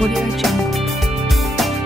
Audio Jungle.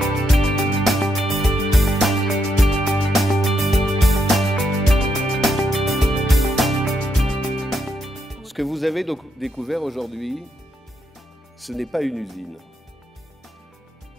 Ce que vous avez doc- découvert aujourd'hui, ce n'est pas une usine.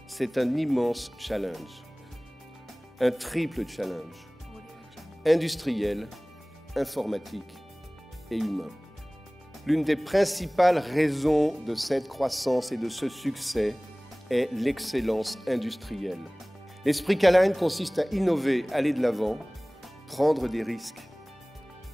C'est un immense challenge. Un triple challenge. Industriel, informatique et humain. L'une des principales raisons de cette croissance et de ce succès est l'excellence industrielle. L'esprit Caline consiste à innover, aller de l'avant, prendre des risques.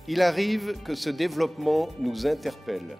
Il arrive que ce développement nous interpelle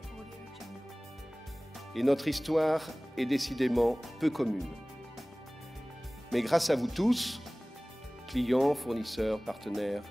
et notre histoire est décidément peu commune. Mais grâce à vous tous, clients, fournisseurs, partenaires,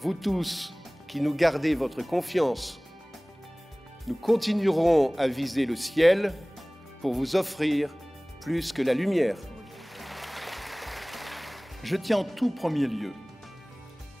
vous tous qui nous gardez votre confiance, nous continuerons à viser le ciel pour vous offrir plus que la lumière. Je tiens en tout premier lieu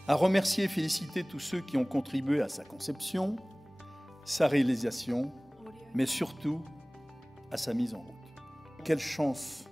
à remercier et féliciter tous ceux qui ont contribué à sa conception, sa réalisation, mais surtout à sa mise en route. Quelle chance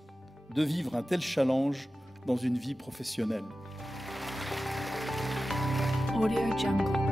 de vivre un tel challenge dans une vie professionnelle. Audio Jungle.